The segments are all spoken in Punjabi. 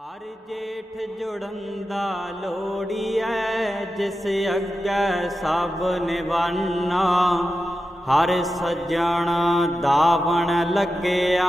ਹਰ ਜੇਠ ਜੁੜਨ ਦਾ ਲੋੜੀਐ ਜਿਸ ਅੱਗੇ ਸਭ ਨਿਵਾਨਾ। ਹਰ ਸੱਜਣ ਦਾਵਣ ਲੱਗਿਆ,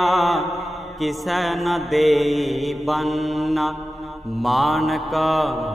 ਕਿਸੈ ਨ ਦੇਈ ਬੰਨਾ। ਮਾਨਕ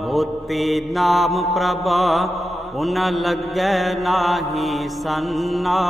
ਮੋਤੀ ਨਾਮ ਪ੍ਰਭ, ਉਨ ਲੱਗੈ ਨਾਹੀ ਸੰਨਾ।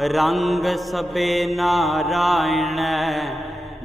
ਰੰਗ ਸਬੇ ਨਾਰਾਇਣ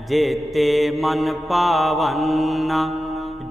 ਜੇਤੇ ਮਨ ਪਾਵਨ,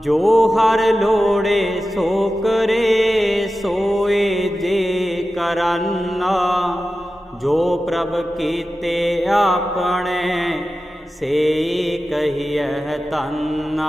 ਜੋ ਹਰ ਲੋੜੇ ਸੋ ਕਰੇ ਸੋਏ ਜੇ ਕਰਨ, ਜੋ ਪ੍ਰਭ ਕੀਤੇ ਆਪਣੇ ਸੇ ਕਹੀਐ ਤਨ,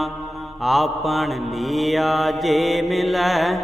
ਆਪਣ ਲੀਆ ਜੇ ਮਿਲੈ,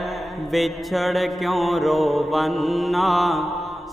ਵਿਛੜ ਕਿਉ ਰੋਵੰਨਾ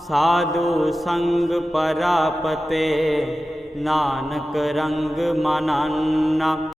ਸਾਧੂ ਸੰਗ ਪਰਾਪਤੇ ਨਾਨਕ ਰੰਗ ਮਨੰਨਾ।